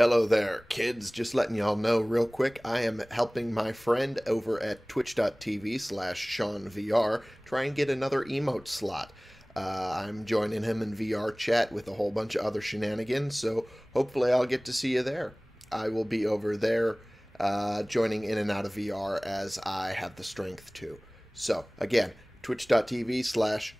Hello there, kids. Just letting y'all know real quick, I am helping my friend over at twitch.tv slash SeanVR try and get another emote slot. Uh, I'm joining him in VR chat with a whole bunch of other shenanigans, so hopefully I'll get to see you there. I will be over there uh, joining in and out of VR as I have the strength to. So, again, twitch.tv slash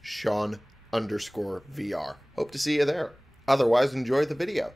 Sean underscore VR. Hope to see you there. Otherwise, enjoy the video.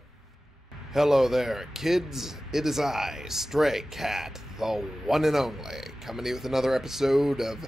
Hello there, kids. It is I, Stray Cat, the one and only, coming to you with another episode of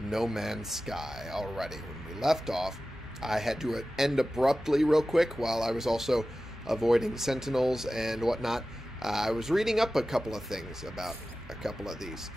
No Man's Sky. Already, when we left off, I had to end abruptly real quick while I was also avoiding sentinels and whatnot. Uh, I was reading up a couple of things about a couple of these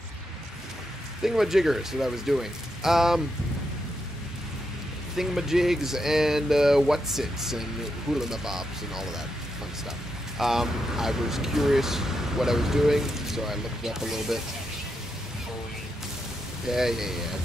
thingamajiggers that I was doing. Um, thingamajigs and uh, whatsits and hula and all of that fun stuff. Um, I was curious what I was doing, so I looked up a little bit. Yeah, yeah, yeah.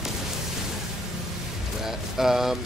That. Um,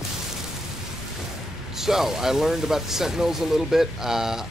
so, I learned about the Sentinels a little bit. Uh,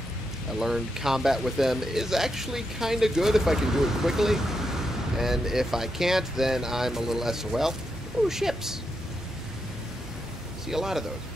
I learned combat with them is actually kind of good if I can do it quickly. And if I can't, then I'm a little SOL. Oh, ships. See a lot of those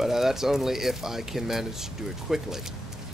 but uh, that's only if I can manage to do it quickly.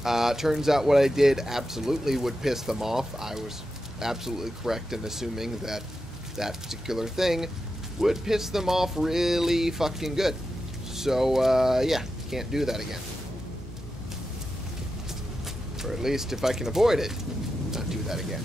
Uh, turns out what I did absolutely would piss them off. I was absolutely correct in assuming that that particular thing would piss them off really fucking good. So, uh, yeah, can't do that again. Or at least if I can avoid it, not do that again.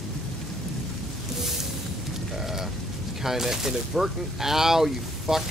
Uh, it's kind of inadvertent. Ow, you fuck.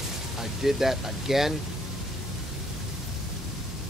I did that again.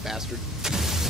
Bastard.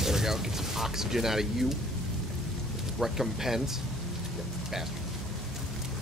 There we go. Get some oxygen out of you. Recompense. Yeah, bastard.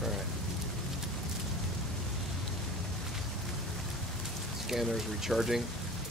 Alright. Scanner's recharging.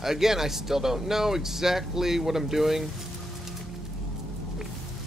Again, I still don't know exactly what I'm doing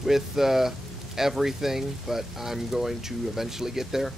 with uh, everything, but I'm going to eventually get there.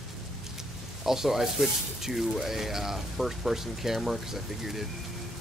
Also, I switched to a uh, first-person camera because I figured it'd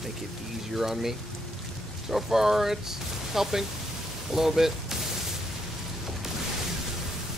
make it easier on me. So far, it's helping a little bit.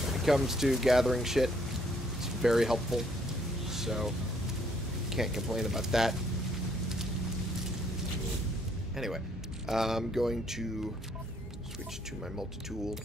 When it comes to gathering shit, it's very helpful. So, can't complain about that. Anyway, I'm going to switch to my multi-tool,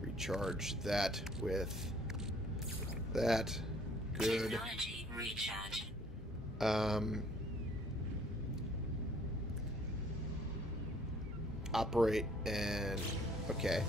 recharge that with that. Good. Um, operate and okay.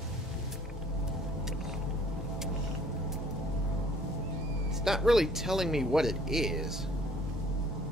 It's not really telling me what it is.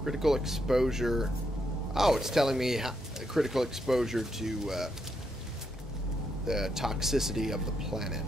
Critical exposure. Oh, it's telling me how, critical exposure to uh, the toxicity of the planet.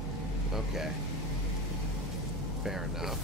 Okay. Fair enough.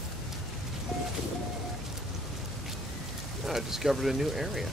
Oh, I discovered a new area.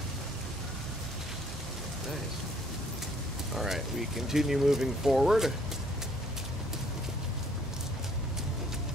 Nice. Alright, we continue moving forward.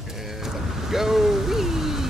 And we go. Whee!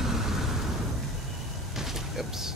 Oops.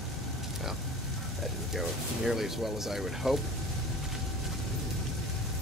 Well, that didn't go nearly as well as I would hope.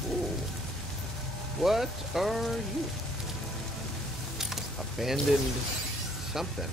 Ooh. What are you? Abandoned something.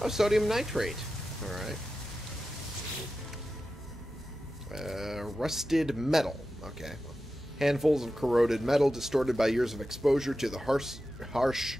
Oh, sodium nitrate. Alright. Uh, rusted metal. Okay. Handfuls of corroded metal distorted by years of exposure to the harsh, harsh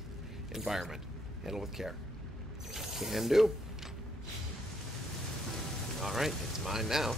environment. Handle with care. Can do. Alright, it's mine now.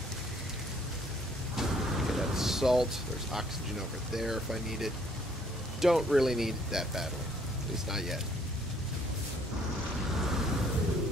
Okay, that's salt. There's oxygen over there if I need it. Don't really need that badly. At least not yet.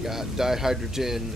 Got dihydrogen.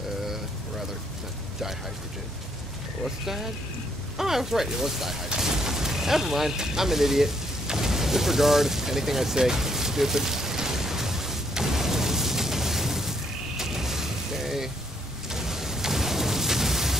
Uh, rather, not dihydrogen. What's that? Oh, I was right. It was dihydrogen. Never mind. I'm an idiot. Disregard anything I say. Stupid. Okay.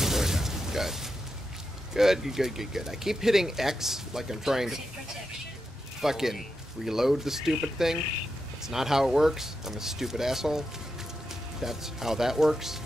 There we go. Good. Good, good, good, good, good. I keep hitting X like I'm trying to fucking reload the stupid thing. That's not how it works. I'm a stupid asshole. That's how that works.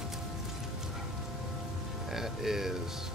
That is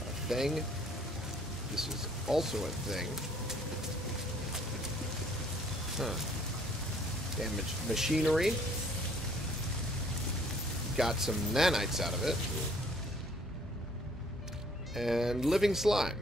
a thing. This is also a thing. Huh. Damaged machinery. Got some nanites out of it. And living slime.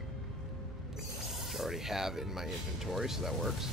Which I already have in my inventory, so that works.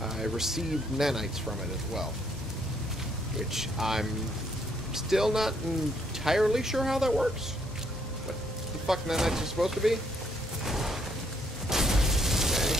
I received nanites from it as well. Which I'm still not entirely sure how that works. What the fuck nanites are supposed to be. Okay.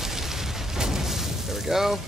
There we go.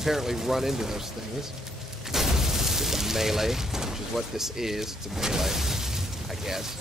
Apparently run into those things. It's a melee, which is what this is. It's a melee, I guess.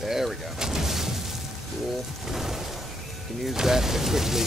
There we go. Cool. You can use that to quickly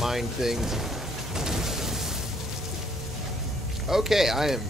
mine things. Okay, I am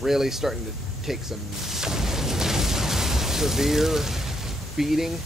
really starting to take some severe beating.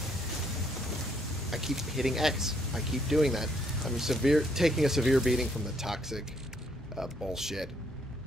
I keep hitting X. I keep doing that. I'm severe, taking a severe beating from the toxic uh, bullshit.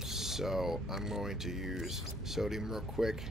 So I'm going to use sodium real quick.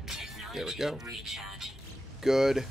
There we go. Good.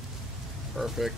Perfect.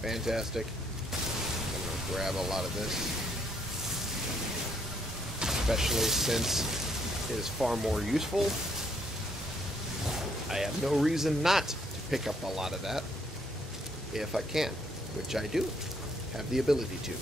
Fantastic. I'm going to grab a lot of this. Especially since is far more useful. I have no reason not to pick up a lot of that if I can, which I do have the ability to.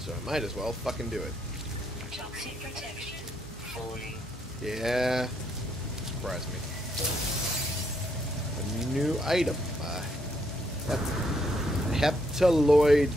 So I might as well fucking do it. Toxic protection 40. Yeah. Surprise me. A new item. Uh, hep heptaloid.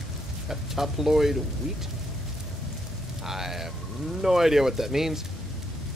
Heptaploid wheat? I have no idea what that means.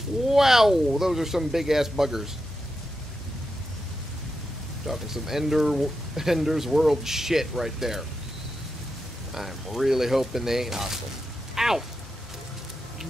Wow, those are some big ass buggers. Talking some Ender Ender's World shit right there. I'm really hoping they ain't hostile. Ow! You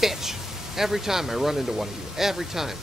bitch! Every time I run into one of you. Every time.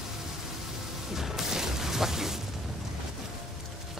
Fuck you.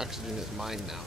Oxygen is mine now.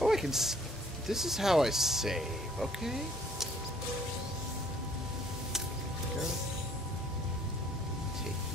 Oh, I can... This is how I save? Okay.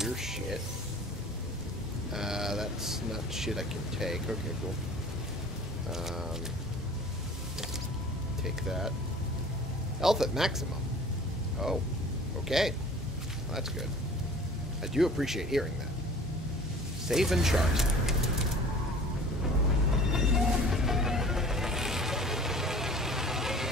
Your shit. Uh, that's not shit I can take. Okay, cool. Um, take that. Health at maximum. Oh, okay. Well, that's good. I do appreciate hearing that. Save and chart.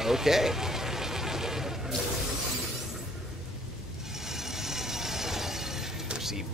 Okay.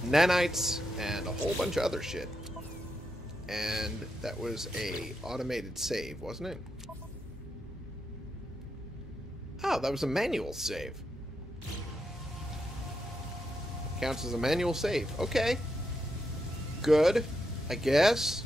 Nanites and a whole bunch of other shit. And that was a automated save, wasn't it? Oh, that was a manual save. Counts as a manual save. Okay. Good, I guess.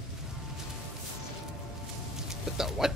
What the what?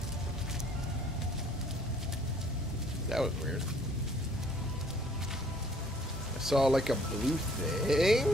That was weird. Saw like a blue thing.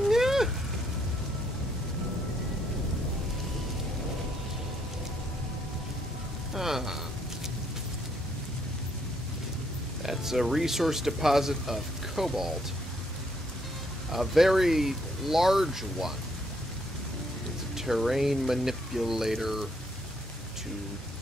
Huh. That's a resource deposit of cobalt. A very large one. It's a terrain manipulator to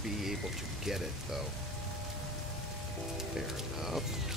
be able to get it, though. Fair enough.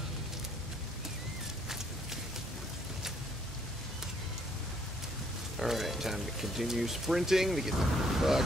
Alright, time to continue sprinting to get the fuck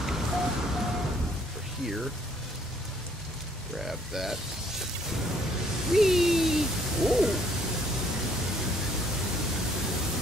for here. Grab that. Whee! Ooh!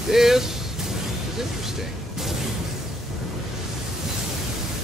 This is interesting.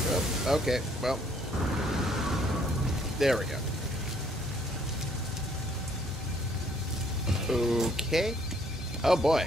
Oh, okay, well. There we go. Okay. Oh boy.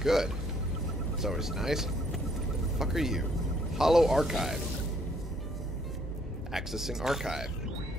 Good. That's always nice. Fuck are you? Hollow Archive. Accessing archive.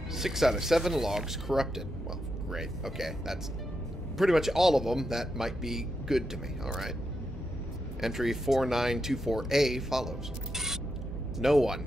Six out of seven logs corrupted. Well, great. Okay, that's pretty much all of them. That might be good to me. All right. Entry 4924A follows. No one.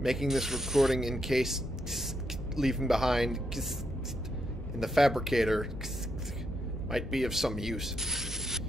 Making this recording in case leaving behind in the fabricator might be of some use.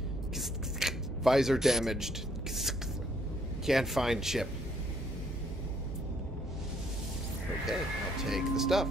Visor damaged. Can't find ship. Okay, I'll take the stuff.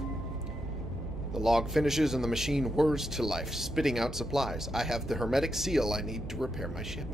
The log finishes and the machine whirs to life, spitting out supplies. I have the hermetic seal I need to repair my ship.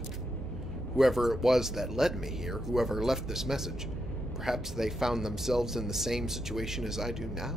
Whoever it was that led me here, whoever left this message, perhaps they found themselves in the same situation as I do now?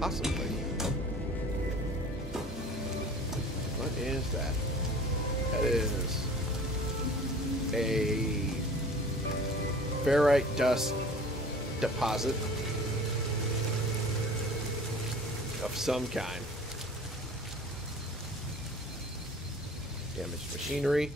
Possibly. Is that? That is a ferrite dust deposit of some kind. Damaged machinery.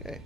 Okay.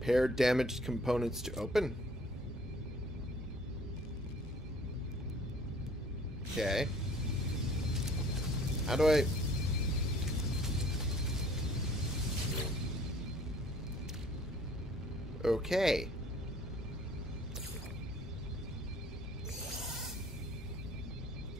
Paired damaged components to open. Okay. How do I... Okay.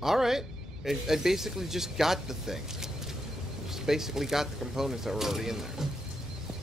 Alright. I, I basically just got the thing. Just basically got the components that were already in there.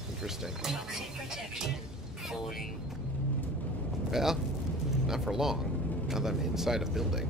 Interesting. Toxic protection. Falling. Well, not for long. Now that I'm inside a building.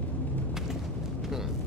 Hmm.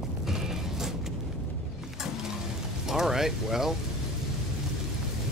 Alright, well.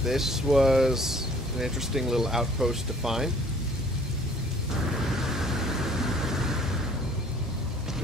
This was an interesting little outpost to find.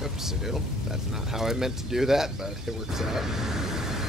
Oops, doodle. That's not how I meant to do that, but it works out.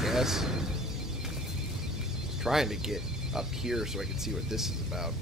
Yes. Trying to get up here so I can see what this is about.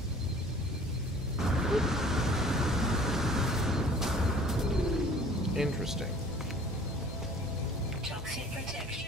Interesting.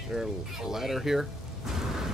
There a ladder here?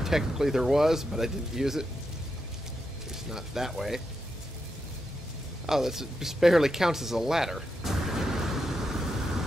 Technically there was, but I didn't use it. Least not that way. Oh, this barely counts as a ladder.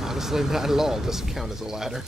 Honestly, not at all. Doesn't count as a ladder.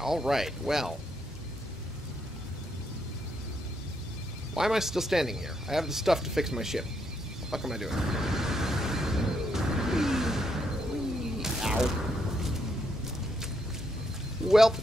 Alright, well. Why am I still standing here? I have the stuff to fix my ship. What the fuck am I doing? Ow. Well,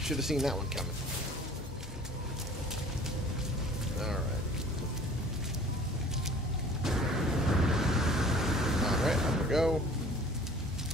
should have seen that one coming. Alright. Alright, up we go.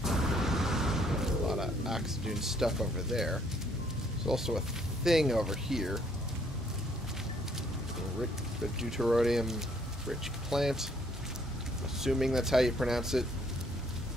A lot of oxygen stuff over there. There's also a thing over here. A deuteronium rich plant. Assuming that's how you pronounce it.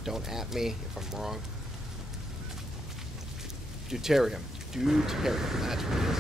Don't at me if I'm wrong. Deuterium. Deuterium, that's what it is.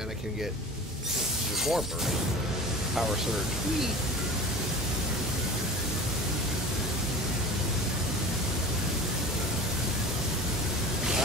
And I can get more burst. Power surge.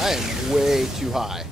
I am way too high.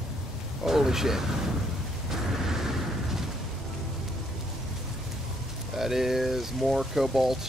Holy shit. That is more cobalt.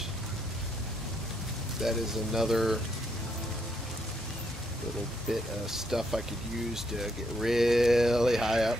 That is another little bit of stuff I could use to get really high up.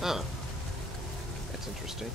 Huh. That's interesting.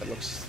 That looks...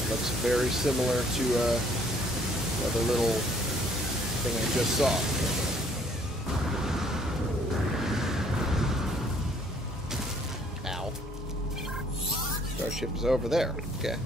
That looks very similar to uh, the little thing I just saw. Ow. Starship is over there. Okay.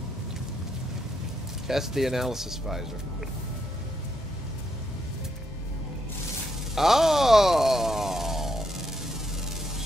Test the analysis visor. Oh!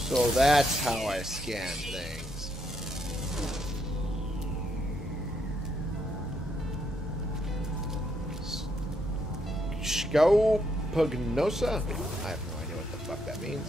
So that's how I scan things. Scopagnosa? I have no idea what the fuck that means.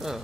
Huh.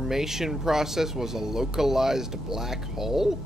Formation process was a localized black hole?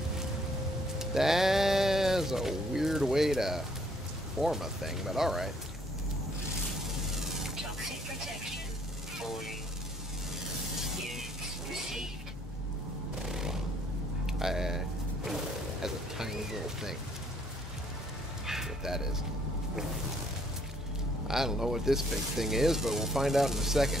Find out in a second.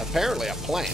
Apparently a plant.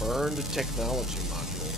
Burned technology module.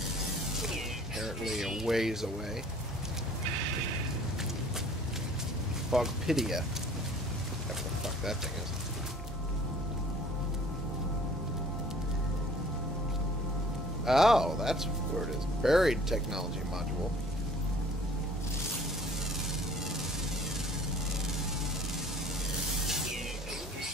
Apparently a ways away. Fogpidia. Oh, that's where it is. Buried technology module.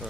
Huh.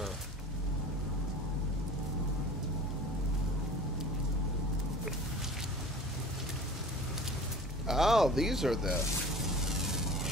Oh, these are the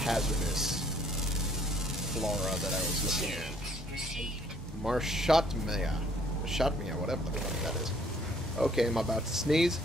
hazardous flora that I was looking at. Marshatmia. Marshatmia, whatever the fuck that is. Okay, I'm about to sneeze.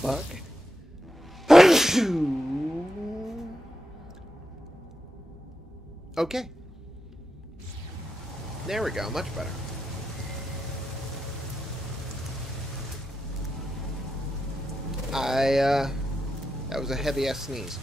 Fuck. okay. There we go, much better. I, uh, that was a heavy ass sneeze.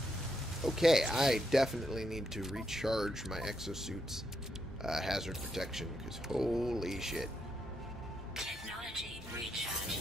Okay, I definitely need to recharge my exosuit's uh, hazard protection because holy shit. Technology recharge.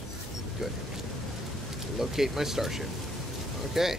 Good. Locate my starship. Okay.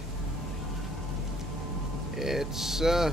It's, uh,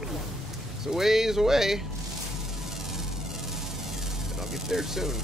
it's a ways away. But I'll get there soon.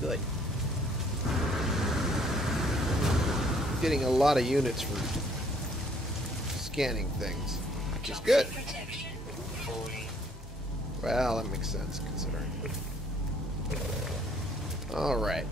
Good. Getting a lot of units for scanning things, which is good. Well, that makes sense considering. Alright.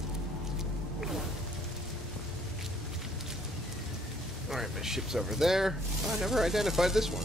Alright, my ship's over there. Oh, I never identified this one.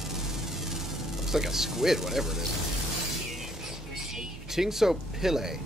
Looks like a squid, whatever it is. Tingso Pile.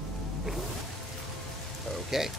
Okay.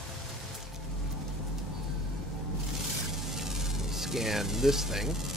Scan this thing.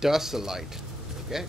Dusselite. Okay.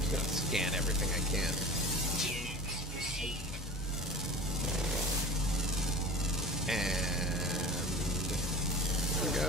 I'm gonna scan everything I can. And there we go.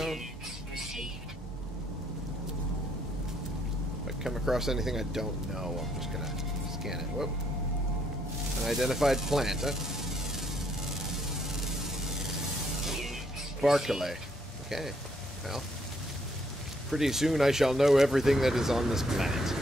If I come across anything I don't know, I'm just gonna scan it. Whoop. Unidentified plant, huh? Barclay. Okay. Well. Pretty soon I shall know everything that is on this planet.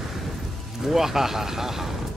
Mwahaha.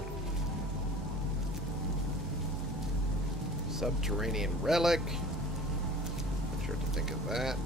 Subterranean relic. Not sure what to think of that.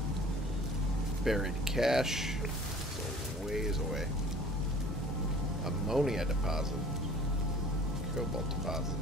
Buried. It's a ways away. Ammonia deposit. Cobalt deposit.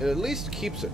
It at least keeps a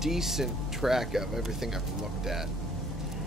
decent track of everything I've looked at.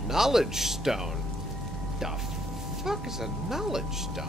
Knowledge stone. The fuck is a knowledge stone?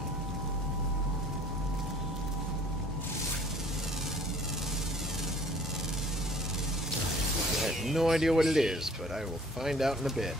I have no idea what it is, but I will find out in a bit.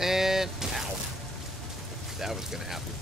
And ow. That was gonna happen.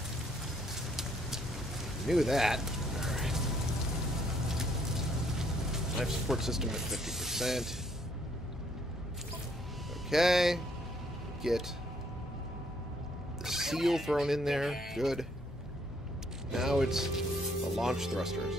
Knew that. Alright. Life support system at 50%. Okay. Get the seal thrown in there. Good. Now it's the launch thrusters.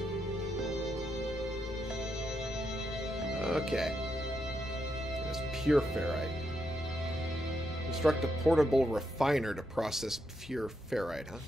Okay. It's pure ferrite. Construct a portable refiner to process pure ferrite, huh?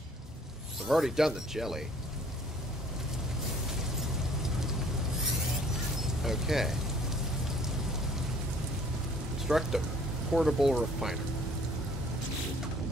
I've already done the jelly. Okay. Construct a portable refiner.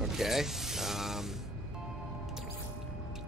Okay. Um,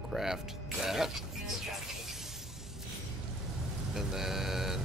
craft that. And then...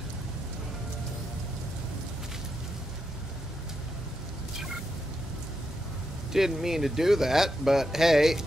Didn't mean to do that, but hey,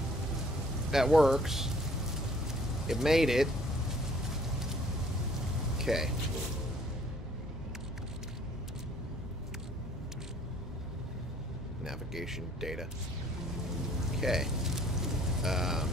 that works. It made it. Okay. Navigation data. Okay. Um,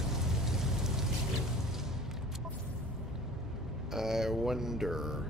I wonder.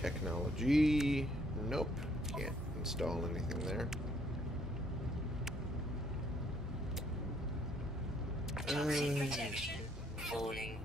Technology. Nope. Can't install anything there. Toxic Uh, protection. Falling.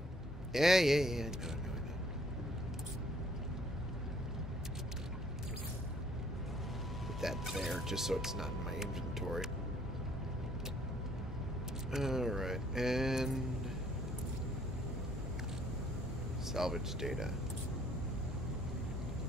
Yeah, yeah, yeah. No, no, no. Put that there, just so it's not in my inventory. Alright, and... Salvage data.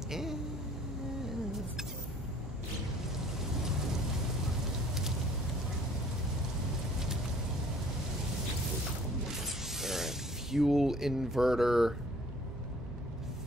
And... Alright, fuel inverter.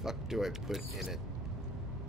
Fuck do I put in it?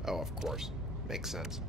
Oh, of course. Makes sense.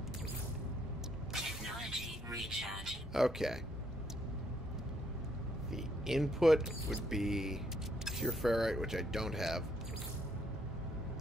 Technology recharge. Okay. The input would be pure ferrite, which I don't have.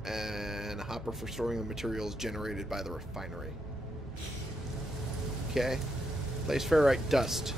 And a hopper for storing the materials generated by the refinery. Okay. Place ferrite dust.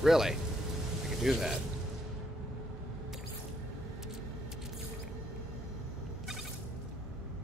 Really? I can do that.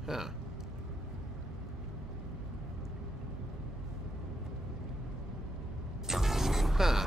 Huh. Huh.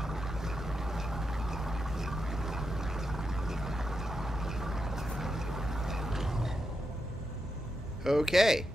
Okay.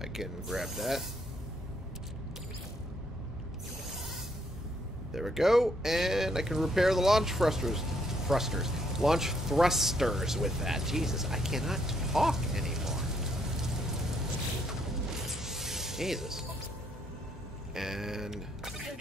I can grab that. There we go. And I can repair the launch thrusters. Thrusters. Launch thrusters with that. Jesus, I cannot talk anymore. Jesus. And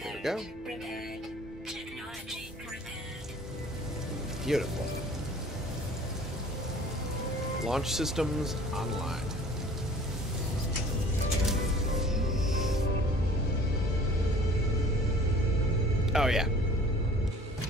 there we go. Prepared. Technology prepared. Beautiful. Launch systems online. Oh yeah.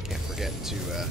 Can't forget to uh,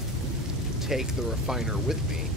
take the refiner with me.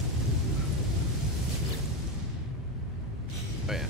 Oh yeah.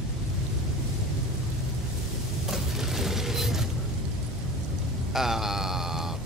Uh,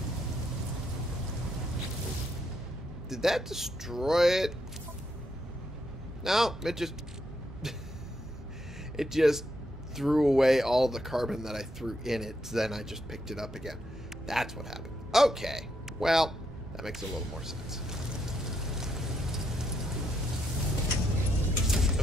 did that destroy it? No, it just it just threw away all the carbon that I threw in it. Then I just picked it up again. That's what happened. Okay, well that makes a little more sense.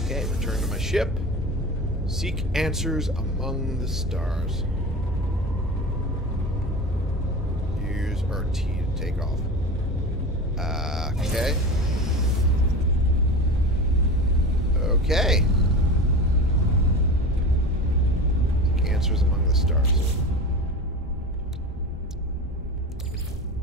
Okay, return to my ship. Seek answers among the stars. Use RT to take off. Uh, okay. Okay. Answers among the stars.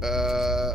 Uh,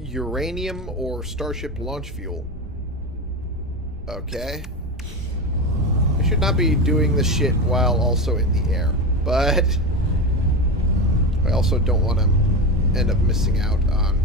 uranium or starship launch fuel. Okay. I should not be doing this shit while also in the air, but I also don't want to end up missing out on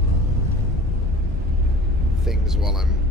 things while I'm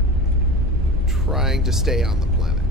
trying to stay on the planet.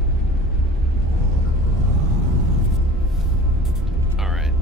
Alright.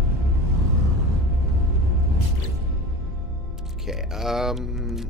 Okay, um...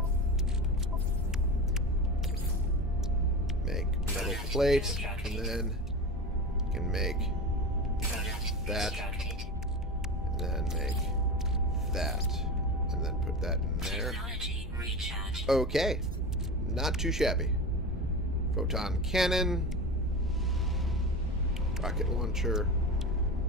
Make metal plate, and then you can make That. and then make that, and then put that in there. Okay. Not too shabby. Photon cannon. Rocket launcher.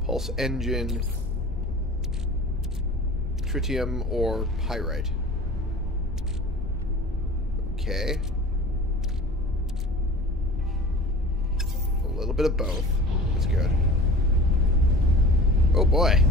Pulse engine. Tritium or pyrite. Okay. A little bit of both. That's good. Oh boy.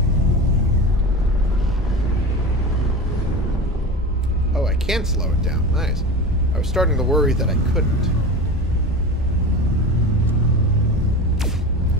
Oh, I can slow it down. Nice. I was starting to worry that I couldn't.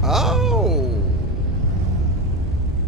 Oh!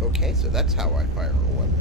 Okay, so that's how I fire a weapon.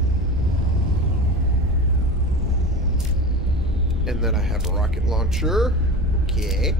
And then I have a rocket launcher. Okay.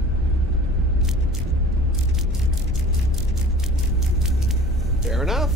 Fair enough.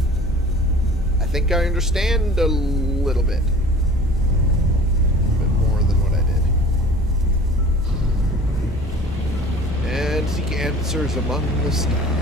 I think I understand a little bit. A bit more than what I did. And seek answers among the stars.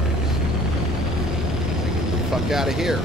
Fuck out of here.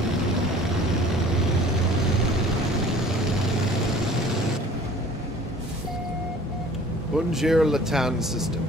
Bunjir Latan system.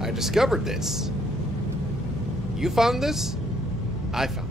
I discovered this. You found this? I found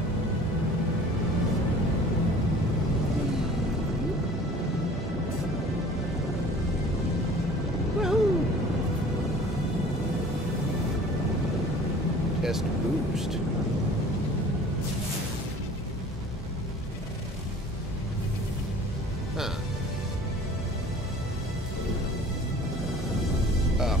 Oh.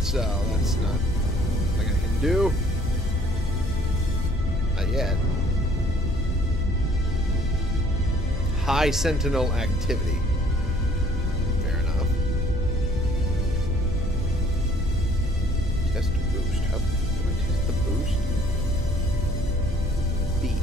So, that's not something I can do. Not yet. High sentinel activity. Fair enough. Test boost. How do I test the boost? B.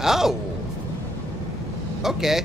Oh! Okay.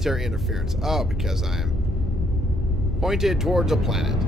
Planetary interference. Oh, because I'm pointed towards a planet.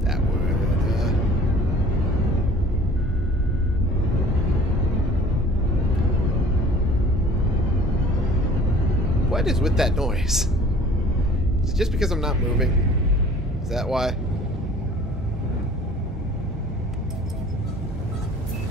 That would... Uh... What is with that noise? Is it just because I'm not moving? Is that why?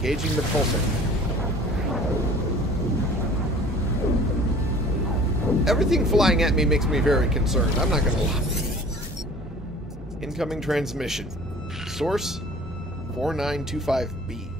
Gauging the pulsar. Everything flying at me makes me very concerned. I'm not gonna lie. Incoming transmission. Source 4925B.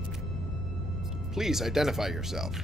Please identify yourself.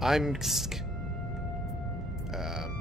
I'm. Um,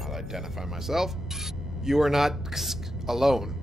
I'll identify myself. You are not alone.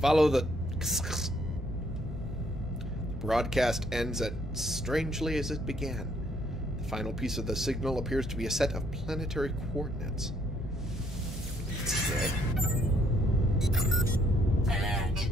Follow the broadcast ends as strangely as it began. The final piece of the signal appears to be a set of planetary coordinates. Okay. Alert.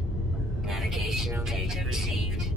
Navigational data received.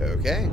Okay.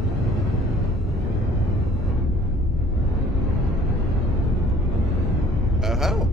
Oh.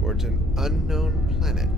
Towards an unknown planet.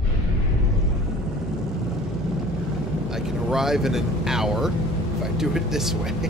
I in an hour if I do it this way.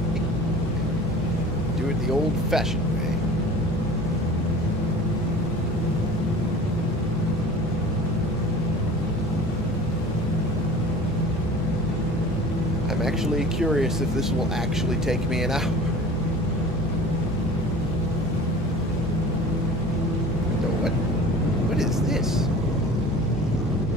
do it the old-fashioned way. I'm actually curious if this will actually take me an hour.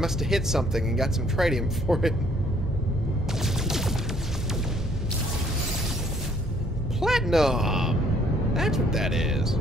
Must have hit something and got some tritium for it. Platinum! That's what that is.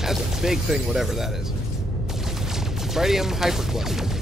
That's a big thing, whatever that is. Tritium hypercluster.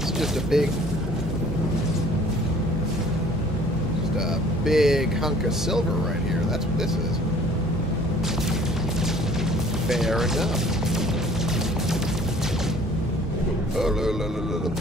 It's just a big, a big hunk of silver right here. That's what this is. Fair enough. Oh.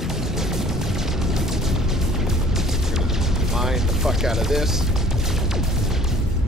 Mine the fuck out of this.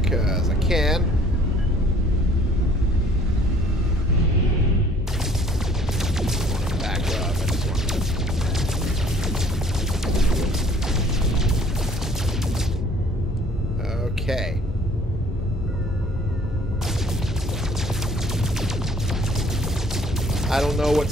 Because I can.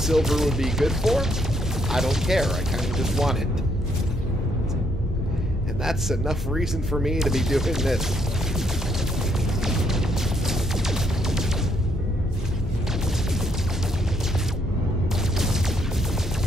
Silver would be good for. I don't care. I kind of just want it. And that's enough reason for me to be doing this.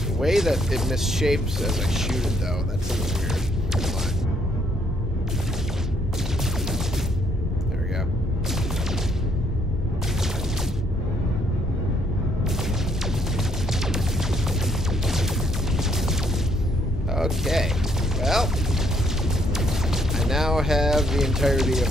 The way that it misshapes as I shoot it, though, that's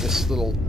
this little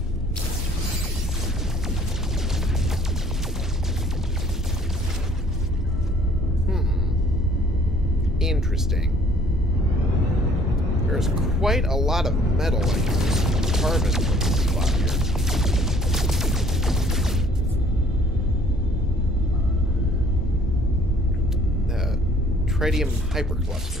tritium hypercluster.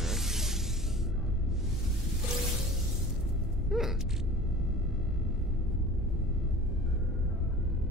Hmm.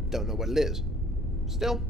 Don't know what it is. Still.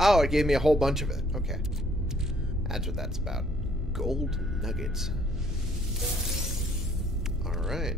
Oh, it gave me a whole bunch of it. Okay. That's what that's about. Gold nuggets. Alright.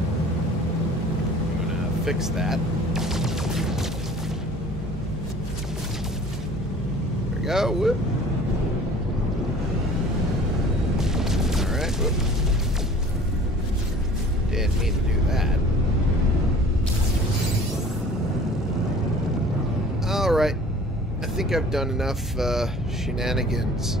Enough uh, shenanigans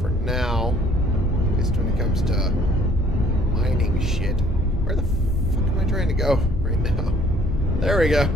for now. At least when it comes to mining shit. Where the fuck am I trying to go right now? There we go.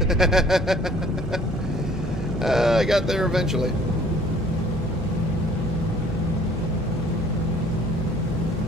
uh, I got there eventually.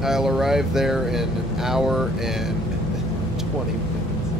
I'll arrive there in an hour and 20 minutes.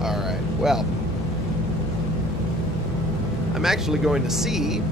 Alright, well. I'm actually going to see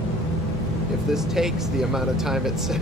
if this takes the amount of time it says.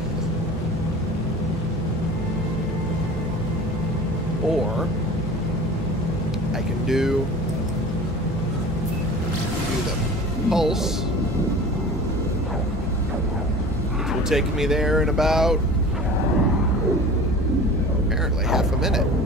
Or I can do do the pulse, which will take me there in about apparently half a minute.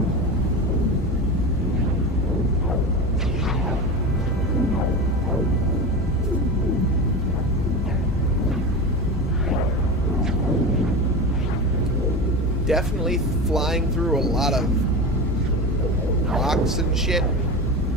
Flying through a lot of rocks and shit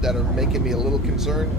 that are making me a little concerned.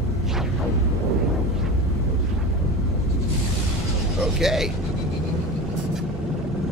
Okay.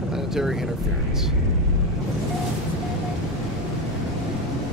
Planetary interference.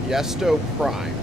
Yesto Prime.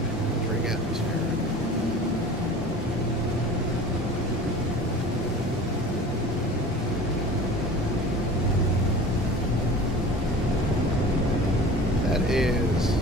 Is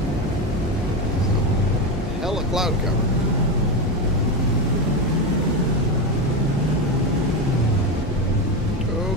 hella cloud cover.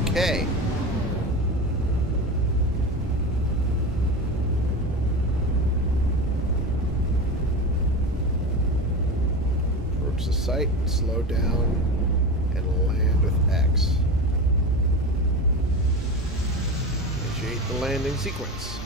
Okay. Approach the site, slow down, and land with X. Initiate the landing sequence.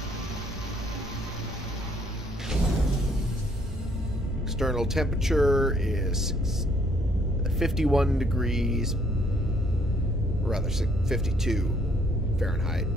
External temperature is 51 degrees, rather 52 Fahrenheit.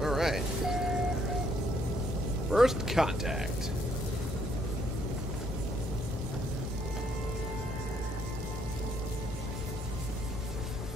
All right. First contact.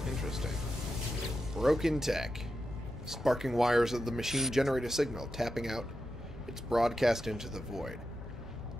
Interesting. Broken tech. Sparking wires of the machine generate a signal, tapping out. It's broadcast into the void.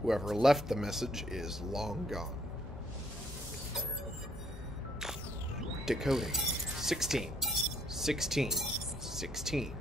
Whoever left the message is long gone. Decoding. 16. 16. 16.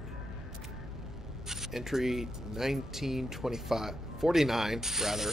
Entry 1925. 49, rather.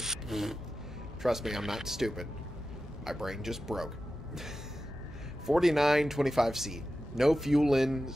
Trust me, I'm not stupid. My brain just broke. 4925C. No fuel in.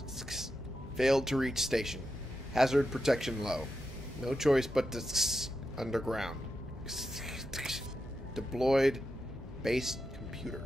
Failed to reach station. Hazard protection low. No choice but to underground. Deployed base computer.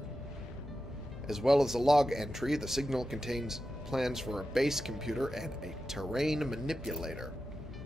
As well as a log entry, the signal contains plans for a base computer and a terrain manipulator.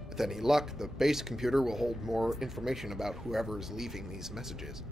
With any luck, the base computer will hold more information about whoever is leaving these messages.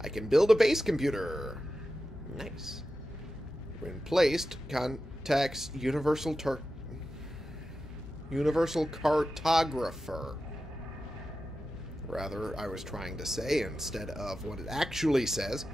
I can build a base computer. Nice. When placed, contacts Universal Tar- Universal Cartographer. Rather, I was trying to say, instead of what it actually says,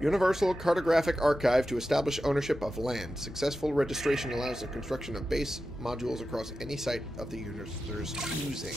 Universal Cartographic Archive to establish ownership of land. Successful registration allows the construction of base modules across any site of the user's choosing.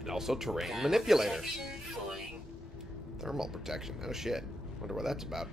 And also terrain manipulator. Thermal protection. Oh shit. Wonder what that's about.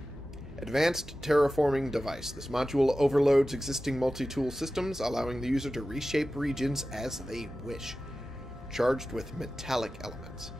Advanced terraforming device. This module overloads existing multi-tool systems, allowing the user to reshape regions as they wish. Charged with metallic elements.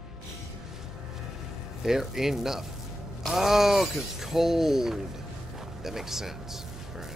Fair enough. Oh, because cold. That makes sense. Alright.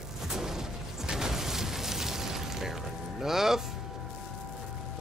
Fair enough.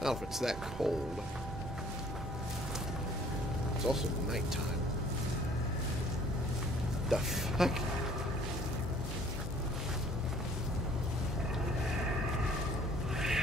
Well, if it's that cold. It's also nighttime. The fuck?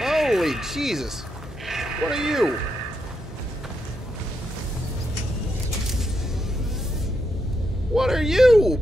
Holy Jesus! What are you? What are you?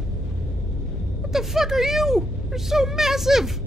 What the fuck are you? You're so massive!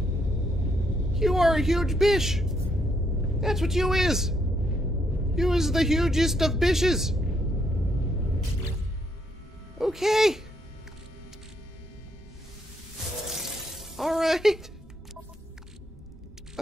You are a huge bish. That's what you is. You is the hugest of bishes. Okay.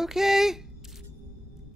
Okay.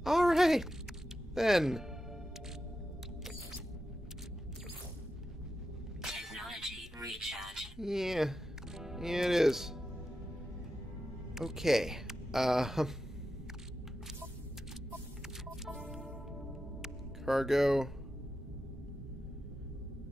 All right. Then. Technology recharge. Yeah. Yeah, it is. Okay. Uh, Cargo.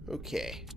Okay.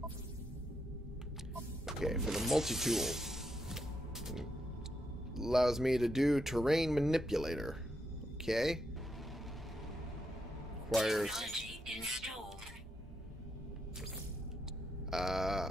Okay, for the multi-tool. Allows me to do terrain manipulator. Okay. Requires Uh,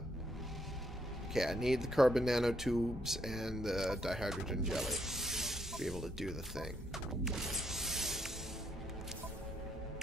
okay, I need the carbon nanotubes and the dihydrogen jelly to be able to do the thing.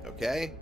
Okay.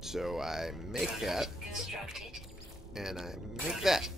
So I make that, and I make that.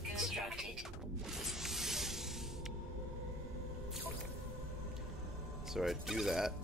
So I do that.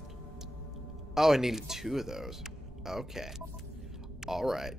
Oh, I needed two of those. Okay. Alright.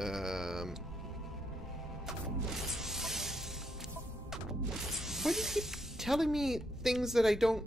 Um. Why do you keep telling me things that I don't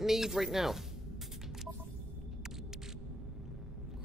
need right now?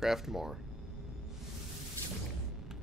Craft more.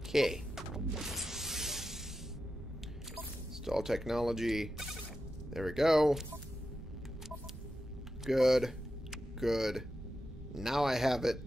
Okay. Install technology. There we go. Good. Good. Now I have it.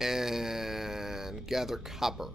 And gather copper.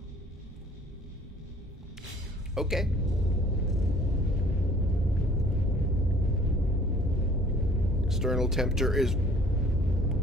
Okay. External temperature is...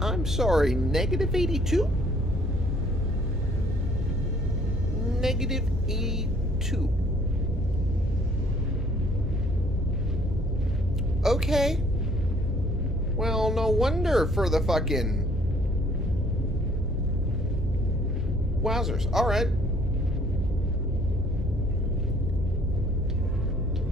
I'm sorry, negative 82? Negative 82. Okay. Well, no wonder for the fucking... Wowzers. Alright.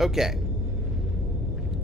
Okay.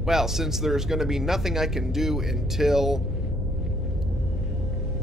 Well, since there's going to be nothing I can do until...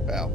Well...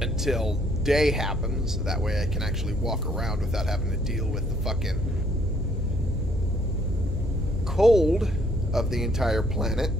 Until day happens, that way I can actually walk around without having to deal with the fucking... cold of the entire planet.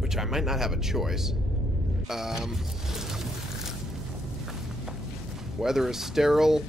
Which I might not have a choice. Um... Weather is sterile,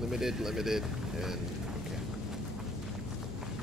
limited, limited, and okay.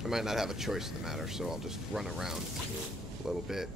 I might not have a choice in the matter, so I'll just run around a little bit,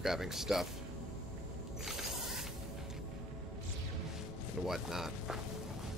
grabbing stuff whatnot,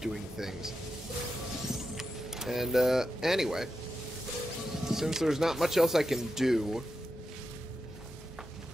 doing things. And uh, anyway, since there's not much else I can do,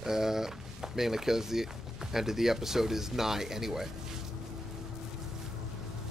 uh, mainly because the end of the episode is nigh anyway.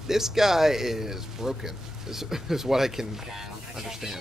This guy is broken, is, is what I can understand.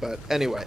But anyway,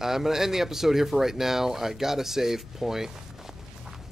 I'm going to end the episode here for right now. I got a save point.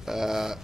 Uh,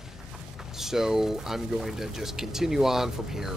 so I'm going to just continue on from here.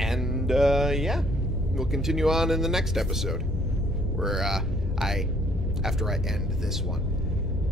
And uh, yeah, we'll continue on in the next episode. Where uh, I, after I end this one.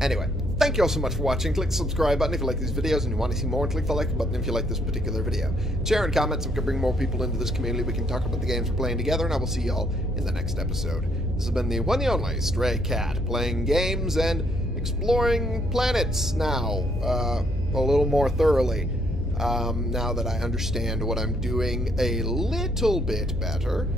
Anyway, thank you all so much for watching. Click the subscribe button if you like these videos and you want to see more, and click the like button if you like this particular video. Share and comment so we can bring more people into this community. We can talk about the games we're playing together, and I will see y'all in the next episode. This has been the one and only Stray Cat, playing games and exploring planets now, uh, a little more thoroughly. Um, now that I understand what I'm doing a little bit better,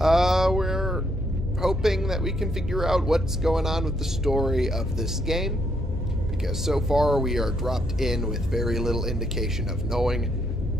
uh, we're hoping that we can figure out what's going on with the story of this game. Because so far we are dropped in with very little indication of knowing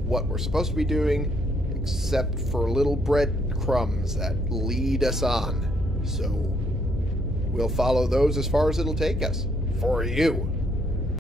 what we're supposed to be doing, except for little breadcrumbs that lead us on. So we'll follow those as far as it'll take us. For you.